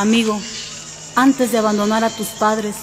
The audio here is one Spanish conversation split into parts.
Amigo, antes de abandonar a tus padres,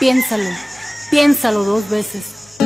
piénsalo, piénsalo dos veces.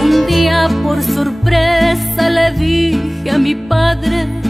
Un día por sorpresa le dije a mi padre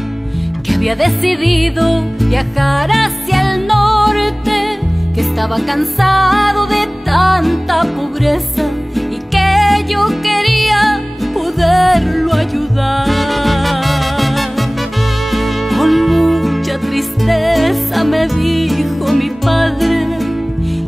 había decidido viajar hacia el norte, que estaba cansado de tanta pobreza y que yo quería poderlo ayudar. Con mucha tristeza me dijo mi padre,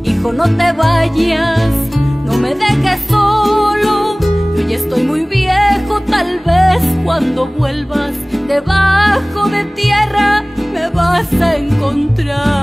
hijo no te vayas, no me dejes solo, yo ya estoy muy viejo, tal vez cuando vuelvas encontrar.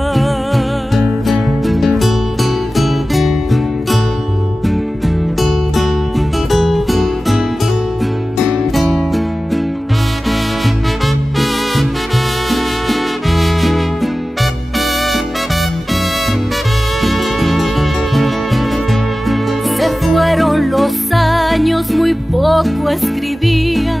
Escribía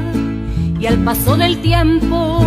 y al paso del tiempo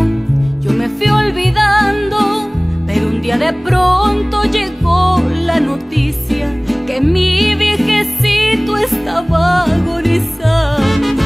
yo me fui olvidando, pero un día de pronto llegó la noticia que mi viejecito estaba agonizando.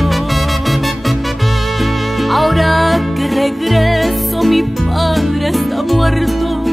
Ahora que regreso mi padre está muerto,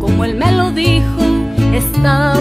como él me lo dijo, está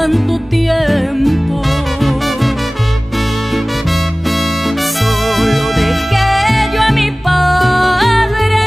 tanto tiempo. Solo dejé yo a mi padre,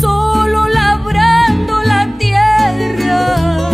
solo labrando la tierra.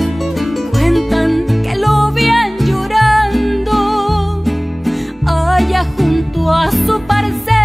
Cuentan que lo vi llorando allá junto a su padre.